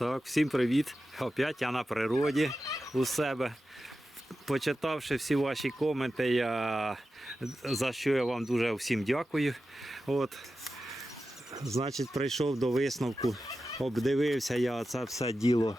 Так, всім привіт. Опять я на природі у себе. Почитавши всі ваші коменти, я... за що я вам дуже всім дякую. От. Значить, прийшов до висновку, обдивився я це все діло,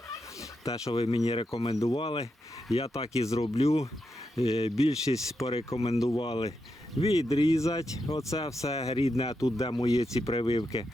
те, що ви мені рекомендували. Я так і зроблю. Е, Більшість порекомендували відрізати оце все рідне, тут де мої ці прививки.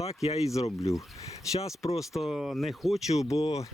Так я і зроблю. Зараз просто не хочу, бо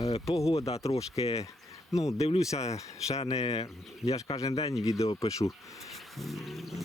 е, погода трошки. Ну, дивлюся, ще не. Я ж кожен день відео пишу.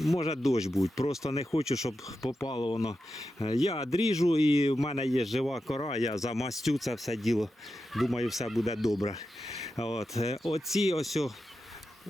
Може дощ будь, просто не хочу, щоб попало воно. Е, Я дріжу і в мене є жива кора, я замастю це все діло. Думаю, все буде добре. От. е, Оці ось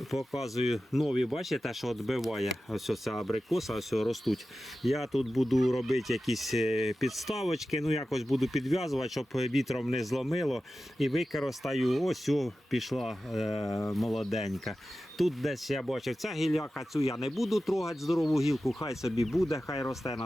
показую нові, бачите, що відбиває ось ця абрикоса, ось ростуть. Я тут буду робити якісь е, підставочки, ну якось буду підв'язувати, щоб вітром не зломило. І використаю, ось о, пішла е, молоденька. Тут десь я бачив, ця гілляка, цю я не буду трогати здорову гілку, хай собі буде, хай росте.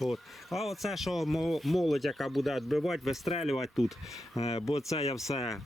От. А оце, що молодь, яка буде відбивати, вистрелювати тут, е, бо це я все,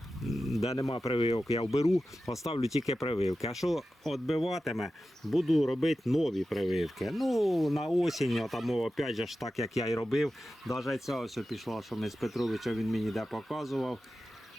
де нема прививок, я вберу, оставлю тільки прививки. А що відбиватиме, буду робити нові прививки. Ну, на осінь, там, опять же так, як я і робив. Навіть ця ось пішла, що ми з Петровичем він мені де показував.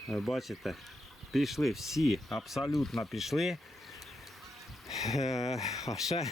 Е, Бачите, пішли всі, абсолютно пішли. Е, А ще,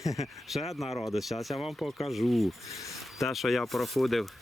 ще одна радость, зараз я вам покажу. Те, що я проходив,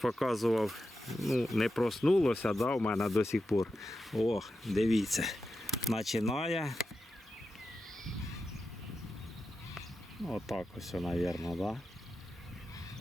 показував, ну, не проснулося да, у мене до сих пор. Ох, дивіться. Починає. Отак ось, мабуть, да?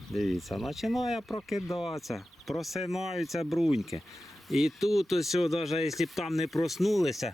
Дивіться, починає прокидатися, просинаються бруньки. І тут ось, навіть якщо б там не проснулися,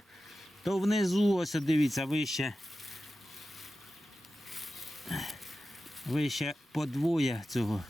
то внизу ось дивіться, вище. Вище подвоє цього.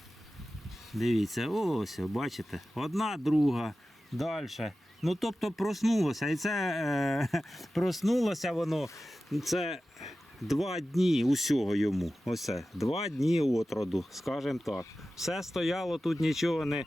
Дивіться, ось, бачите, одна, друга, далі. Ну, тобто проснулося. І це е, проснулося воно. Це два дні усього йому. Оце. Два дні отроду, скажімо так. Все стояло, тут нічого не.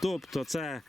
Тобто, це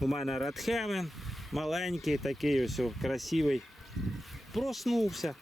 у мене Red маленький, такий ось красивий. Проснувся.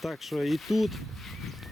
Так що і тут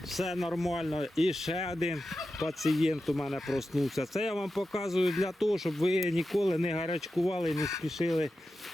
все нормально. І ще один пацієнт у мене проснувся. Це я вам показую для того, щоб ви ніколи не гарячкували і не спішили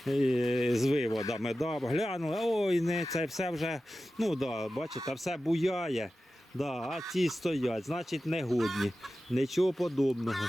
е, з виводами. Да, глянули, ой, не, це все вже, ну да, бачите, все буяє. Да, а ті стоять, значить негодні. Нічого подобного.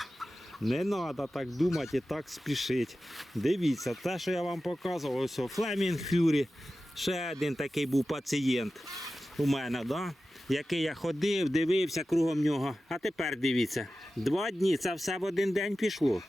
Не треба так думати і так спішити. Дивіться, те, що я вам показував, ось Flaming Fury. Ще один такий був пацієнт у мене, да? який я ходив, дивився кругом нього. А тепер дивіться, два дні це все в один день пішло.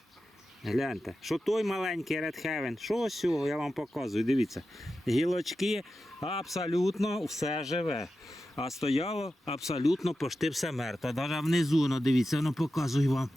Гляньте, що той маленький Red Heaven, що ось я вам показую, дивіться. Гілочки абсолютно все живе. А стояло абсолютно почти все мертве. Навіть внизу, ну, дивіться, ну показую вам.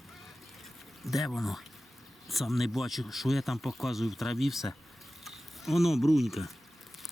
Де воно? Сам не бачу, що я там показую в траві все. Воно брунька.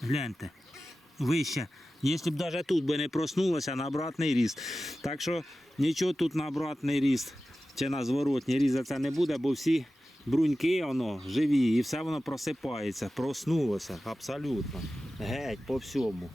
Гляньте. Вище. Якщо б навіть тут би не проснулося на обратний ріст. Так що нічого тут на обратний ріст чи на зворотній різатися не буде, бо всі бруньки воно живі і все воно просипається, проснулося абсолютно. Геть по всьому.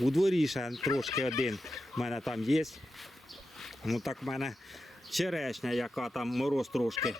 У дворі ще трошки один в мене там є. Ну так в мене черешня, яка там мороз трошки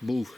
був.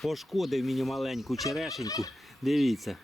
Пошкодив мені маленьку черешеньку. Дивіться,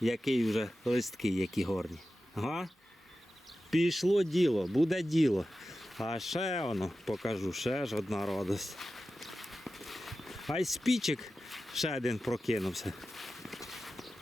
який вже листки, які горні. Ага. Пішло діло, буде діло. А ще воно покажу, ще ж одна радость. Айспічик ще один прокинувся.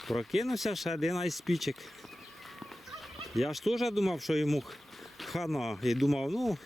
Прокинувся ще один айспічик. Я ж теж думав, що йому хана. І думав, ну,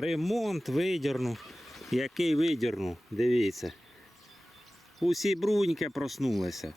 ремонт видірну. Який видірну, дивіться. Усі бруньки проснулися.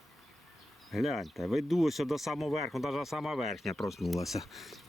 Гляньте, веду до самого верху, навіть сама верхня проснулася.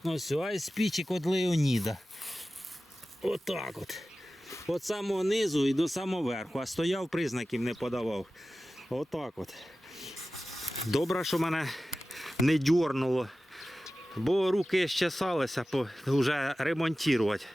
Ось ай спічик від Леоніда. Отак от. От самого низу і до самого верху, а стояв, признаків не подавав. Отак от. Добре, що мене не дьорнуло, бо руки щесалися вже ремонтувати.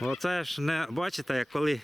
Оце ж не бачите, як коли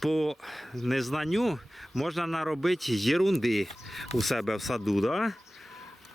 по незнанню можна наробити єрунди у себе в саду, да?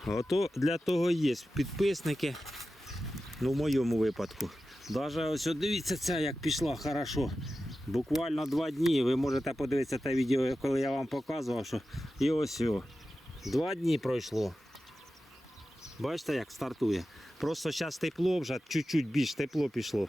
Ото для того є підписники. Ну, в моєму випадку. Даже ось дивіться ця, як пішла хорошо. Буквально два дні. Ви можете подивитися те відео, коли я вам показував, що і ось. Два дні пройшло. Бачите, як стартує. Просто зараз тепло вже, чуть-чуть більш тепло пішло.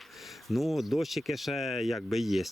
Ну, дощики ще якби є.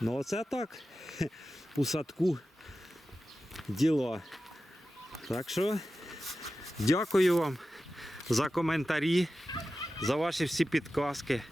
Ну оце так. У садку діла. Так що дякую вам за коментарі, за ваші всі підказки.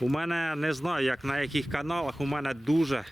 У мене не знаю, як на яких каналах, у мене дуже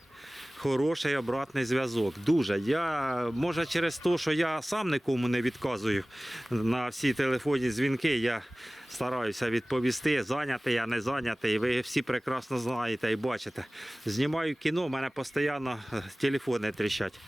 хороший обратний зв'язок. Дуже. Я, може через те, що я сам нікому не відказую на всі телефонні дзвінки, я стараюся відповісти, зайнятий я не зайнятий. Ви всі прекрасно знаєте і бачите. Знімаю кіно, у мене постійно е, телефони тріщать.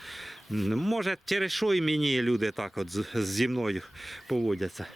Може, через що і мені люди так от зі мною поводяться.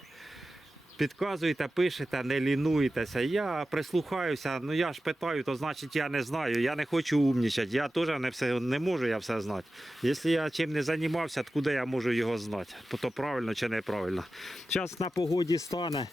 Підказуєте, пишете, не лінуєтеся. Я прислухаюся, ну я ж питаю, то значить я не знаю, я не хочу умнічати. Я теж не все не можу я все знати. Якщо я чим не займався, откуда я можу його знати? То правильно чи неправильно. Зараз на погоді стане.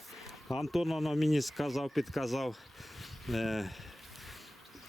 Антон воно мені сказав, підказав е,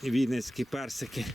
вінницькі персики.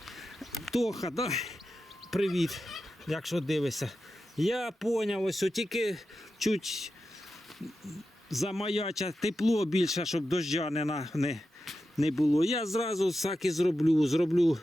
Тоха, да? привіт, якщо дивишся. Я поняв, ось тільки чуть замаяча тепло більше, щоб дождя не, не, не було. Я зразу так і зроблю. Зроблю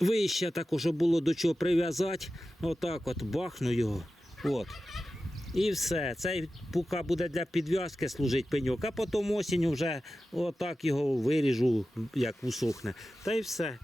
вище також, щоб було до чого прив'язати. Отак от бахну його. От. І все. Цей поки буде для підв'язки служить пеньок, а потім осінню вже отак його виріжу, як усохне. Та й все.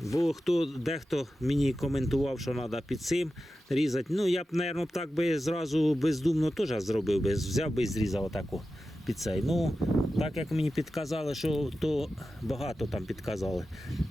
Бо хто дехто мені коментував, що треба під цим різати. Ну я б, мабуть, так би зразу бездумно теж зробив би, взяв би і зрізав отаку під цей. Ну, так як мені підказали, що то багато там підказали.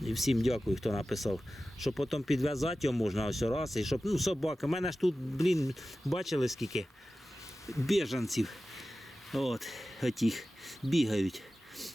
І всім дякую, хто написав. Що потім підв'язати його можна ось раз, і щоб ну, собаки. У мене ж тут, блін, бачили скільки біжанців. От, отіх, бігають.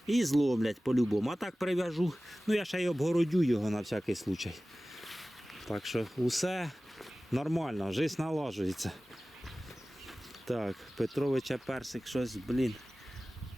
І зловлять по-любому. А так прив'яжу. Ну я ще й обгородю його на всякий случай. Так що усе нормально, життя налажується. Так, Петровича персик щось, блін,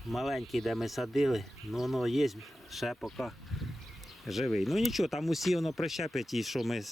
маленький, де ми садили, ну воно є ще поки живий. Ну нічого, там усі воно прищепять, ті, що ми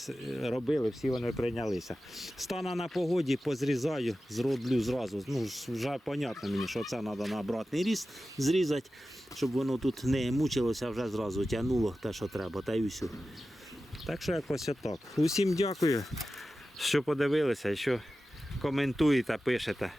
робили, всі вони прийнялися. Стана на погоді, позрізаю, зроблю зразу. Ну, вже понятно мені, що це треба на обратний ріст зрізати, щоб воно тут не мучилося, вже зразу тягнуло те, що треба, та й усю. Так що якось отак. Усім дякую, що подивилися і що коментуєте, пишете.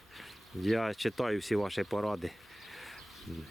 Я читаю всі ваші поради.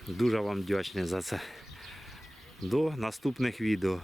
Дуже вам вдячний за це. До наступних відео.